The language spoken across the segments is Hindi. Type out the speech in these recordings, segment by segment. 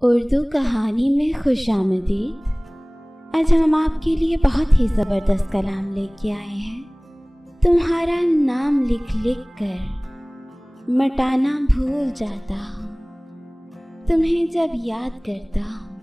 उर्दू कहानी में खुश आमदीद। आज हम आपके लिए बहुत ही ज़बरदस्त कलाम लेके आए हैं। तुम्हारा नाम लिख लिख कर मटाना भूल जाता हूँ। तुम्हें जब याद करता हूँ,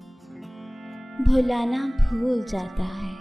भुलाना भूल जाता है।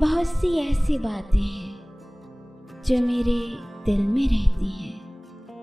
बहुत सी ऐसी बातें हैं जो मेरे दिल में रहती हैं,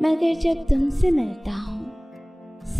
मगर जब तुमसे मिलता हूँ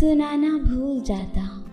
सुनाना भूल जाता हूँ।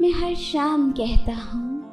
मैं हर शाम कहता हूँ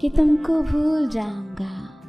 कि तुमको भूल जाऊँगा,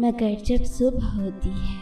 मगर जब सुबह होती है,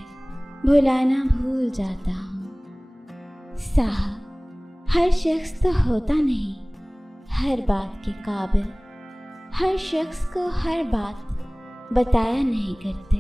भुलाना भूल जाता हूँ। साहब, हर शख्स तो होता नहीं, हर बात के काबिल। हर शख्स को हर बात बताया नहीं करते।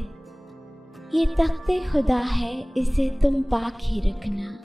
ये तख्ते खुदा है, इसे तुम पाक ही रखना।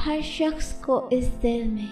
हर शख्स को इस दिल में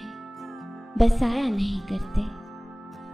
बसाया नहीं करते।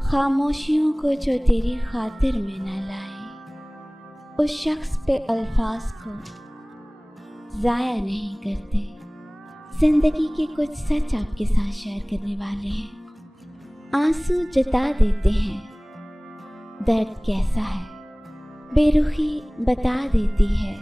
खामोशियों को जो तेरी खातिर में न लाए, उस शख्स पे अल्फाज को ज़ाया नहीं करते। ज़िंदगी के कुछ सच आपके साथ शेयर करने वाले हैं। आँसू जता देते हैं, दर्द कैसा है? बेरुखी बता देती है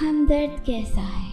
हम दर्द कैसा है?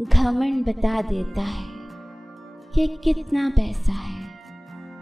घमंड बता देता है कि कितना पैसा है।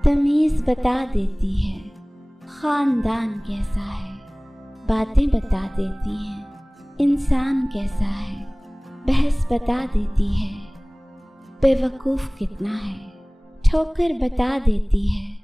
तमीज़ बता देती है, ख़ानदान कैसा है। बातें बता देती हैं, इंसान कैसा है। बहस बता देती है, बेवकूफ़ कितना है। ठोकर बता देती है,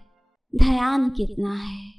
ध्यान कितना है।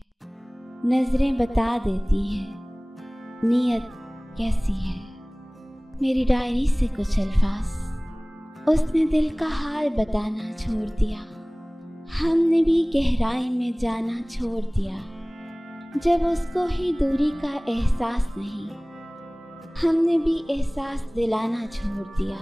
नज़रें बता देती हैं, नीयत कैसी है। मेरी डायरी से कुछ अल्फाज। उसने दिल का हाल बताना छोड़ दिया। हमने भी गहराई में जाना छोड़ दिया। जब उसको ही दूरी का एहसास नहीं, हमने भी एहसास दिलाना छोड़ दिया।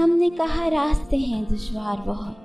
हमने कहा, रास्ते हैं दुश्वार बहुत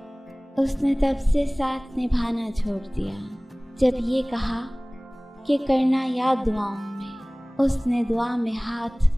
उसने तब से साथ निभाना छोड़ दिया। जब ये कहा कि, करना याद दुआओं में। उसने दुआ में हाथ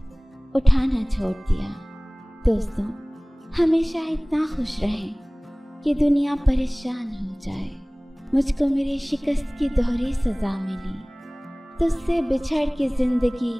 उठाना छोड़ दिया। दोस्तों, हमेशा इतना खुश रहें कि दुनिया परेशान हो जाए। मुझको मेरी शिकस्त की दोहरी सज़ा मिली। तुझसे बिछड़ के ज़िंदगी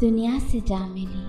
दुनिया से जा मिली।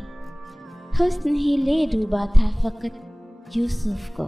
हुस्न ही ले डूबा था फ़कत यूसुफ को।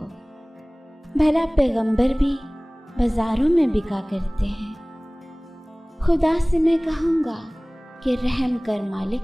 भला पैगंबर भी बाज़ारों में बिका करते हैं। खुदा से मैं कहूँगा कि रहम कर मालिक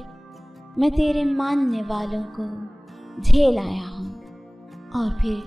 मैं तेरे मानने वालों को झेल आया हूँ। और फिर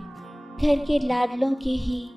घर के लाडलों के ही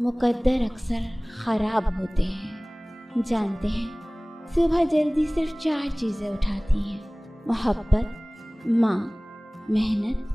मुकद्दर अक्सर ख़राब होते हैं। जानते हैं, सुबह जल्दी सिर्फ़ चार चीज़ें उठाती हैं। मोहब्बत, माँ, मेहनत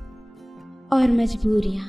और मजबूरियाँ।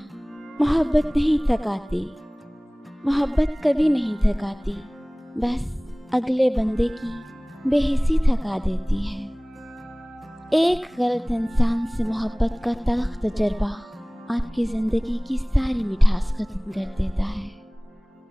मोहब्बत नहीं थकाती। मोहब्बत कभी नहीं थकाती। बस अगले बंदे की बेहिसी थका देती है। एक गलत इंसान से मोहब्बत का तलख तजर्बा आपकी ज़िंदगी की सारी मिठास ख़त्म कर देता है।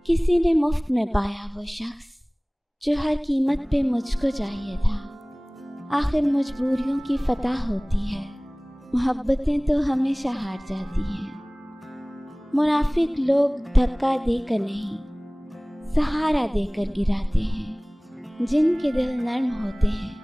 किसी ने मुफ़्त में पाया वो शख्स जो हर कीमत पे मुझको चाहिए था। आखिर मजबूरियों की फतह होती है। मोहब्बतें तो हमेशा हार जाती हैं। मुनाफिक लोग धक्का देकर नहीं, सहारा देकर गिराते हैं। जिनके दिल नर्म होते हैं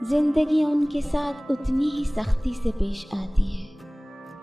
ज़िंदगी उनके साथ उतनी ही सख्ती से पेश आती है।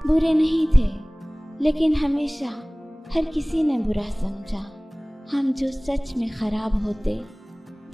बुरे नहीं थे, लेकिन हमेशा हर किसी ने बुरा समझा। हम जो सच में ख़राब होते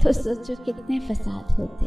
तो सोचो कितने फसाद होते।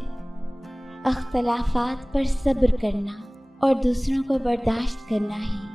अख्तलाफात पर सब्र करना और दूसरों को बर्दाश्त करना ही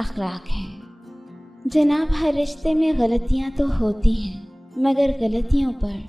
अखलाक है। जनाब, हर रिश्ते में गलतियाँ तो होती हैं, मगर गलतियों पर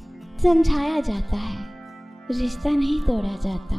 समझाया जाता है। रिश्ता नहीं तोड़ा जाता।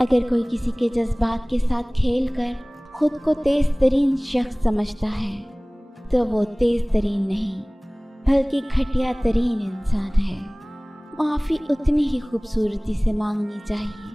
अगर कोई किसी के जज्बात के साथ खेल कर खुद को तेज तरीन शख्स समझता है तो वो तेज तरीन नहीं, बल्कि घटिया तरीन इंसान है। माफ़ी उतनी ही खूबसूरती से मांगनी चाहिए,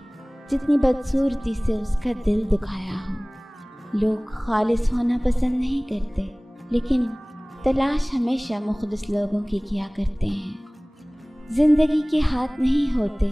जितनी बदसूरती से उसका दिल दुखाया हो। लोग खालिश होना पसंद नहीं करते, लेकिन तलाश हमेशा मुखलस लोगों की किया करते हैं। ज़िंदगी के हाथ नहीं होते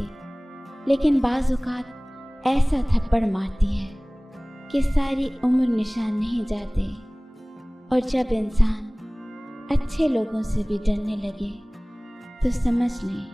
लेकिन बाज़ात ऐसा थप्पड़ मारती है कि सारी उम्र निशान नहीं जाते और जब इंसान अच्छे लोगों से भी डरने लगे तो समझ लें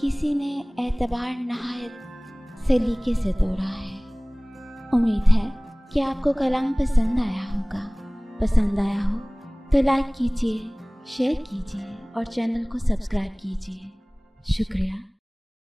किसी ने एतबार नहायत सलीके से तोड़ा है। उम्मीद है कि आपको कलाम पसंद आया होगा। पसंद आया हो तो लाइक कीजिए शेयर कीजिए और चैनल को सब्सक्राइब कीजिए। शुक्रिया।